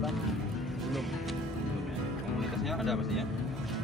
katanya belum. komunitasnya ada pastinya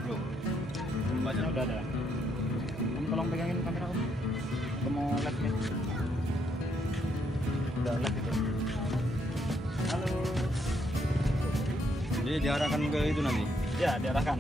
belum belum banyak Udah ada. Om tolong pegangin kamera om. Aku mau live nih. Udah live itu. Halo. jadi diarahkan ke itu nanti Ya diarahkan.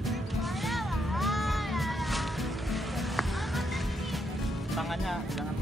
Tangannya jangan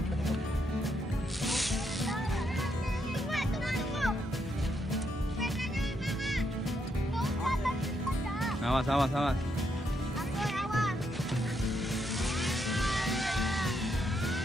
awas awas awas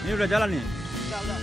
ini udah jalan nih Udah, udah.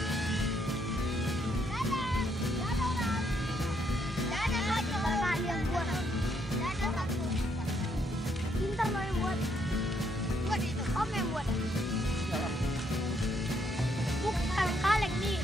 Pintar lo yang buat. Buat itu. Om yang buat. Bukan kaleng nih.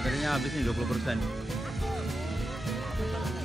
Baterainya habis nih 20 persen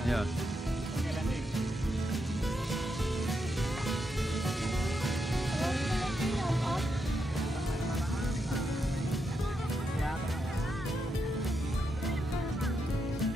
ya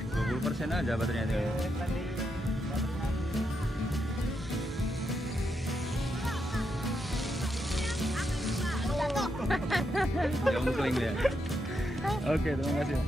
dua puluh persen aja baterainya tinggal. Yang mengkeling dia. Oke, terima kasih.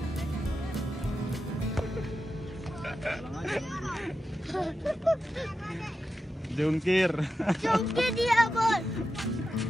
Jungkir. Cungkir dia, Bos.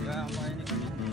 Apa ini?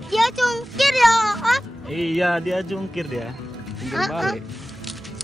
Dia cungkir ya. Ah, iya, dia jungkir dia. Jungkir Ah, ah. balik.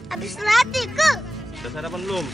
habis latih ke. Udah sarapan belum?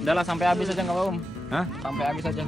Udah lah sampai habis aja nggak apa-apa, Om. Hah? Sampai habis aja.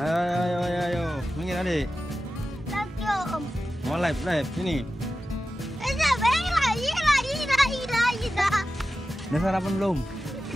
Ayo, ayo, ayo, ayo, ayo. Minggir adik. Lagi om. Mau live, live. Sini. Udah sarapan belum?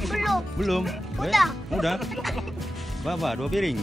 Belum. Belum? Udah. Eh, udah. Berapa? Dua piring?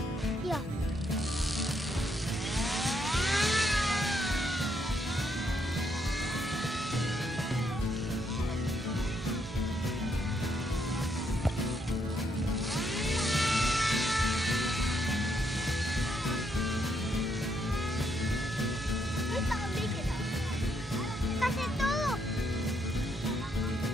Ya.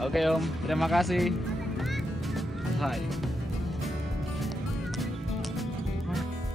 Oke, Om, terima kasih. Hai.